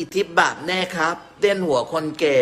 อิทธิบาปแน่ครับเล่นหัวคนแก่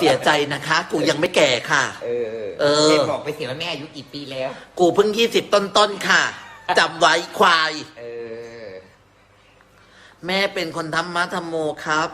เสียใจนะคะ กูยังไม่แก่ค่ะ เออเออเล่นบอกไปสิว่าแม่อายุกี่ปีแล้ว กูเพิ่งยี่สิบต้นๆค่ะจำไว้ควาย เออ แม่เป็นคนธรรมะธรรมโมครับ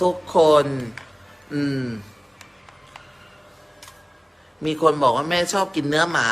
ทุกคน อืม มีคนบอกว่าแม่ชอบกินเนื้อหมา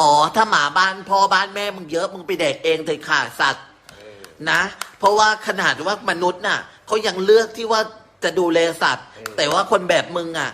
อ๋อ ถ้าหมาบ้านพ่อบ้านแม่มึงเยอะมึงไปแดกเองเถอะค่ะสัตว์เออนะเพ ราะว่าขนาดว่ามนุษย์น่ะเขายังเลือกที่ว่าจะดูแลสัตว์เออแต่ว่าคนแบบมึงอะ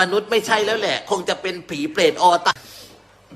มนุษย์ไม่ใช่แล้วแหละ คงจะเป็นผีเปรตออตา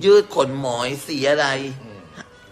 ยืดขนหมอยสีอะไรอืม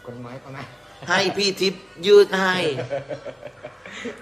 คนน้อยก็มาให้พี่ทิพย์ยืดให้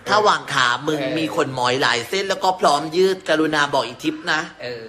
ถ้าหว่างขามึงเออมีขนหมอยหลายเส้น แล้วก็พร้อมยืดกรุณาบอกอีกทิพย์นะ เออ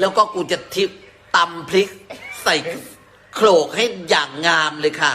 แล้วก็กูจะทิพย์ตำพริก ใส่โขลกให้อย่างงามเลยค่ะ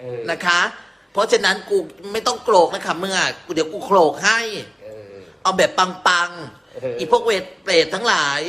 เออ นะคะเพ ราะฉะนั้นกูไม่ต้องโกรกนะคะเมื่อะกูเดี๋ยวกูโขลกให้ เออ เอาแบบปังเออๆ อีพวกเวทเปรตทั้งหลาย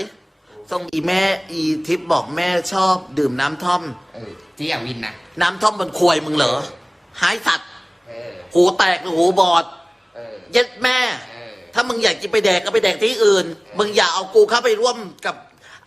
ทรงอีแม่อีทิพย์บอกแม่ชอบดื่มน้ำท่อม เออที่อาวินนะน้ำท่อมบนควยมึงเหรอ หายสัตว์ เออ หูแตกหรือหูบอด เออ เย็ดแม่ เออ ถ้ามึงอยากจะไปแดกก็ไปแดกที่อื่น มึงอย่าเอากูเข้าไปร่วมกับ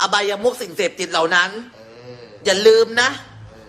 อบายมุกสิ่งเสพติดเหล่านั้น เออ อย่าลืมนะ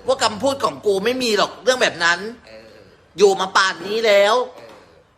ว่าคำพูดของกูไม่มีหรอกเรื่องแบบนั้น เออ อยู่มาป่านนี้แล้วเออ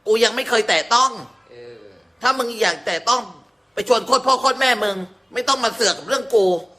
กูยังไม่เคยแตะต้อง เออ ถ้ามึงอยากแตะต้องไปชวนโคตรพ่อโคตรแม่มึง ไม่ต้องมาเสือกกับเรื่องกูเ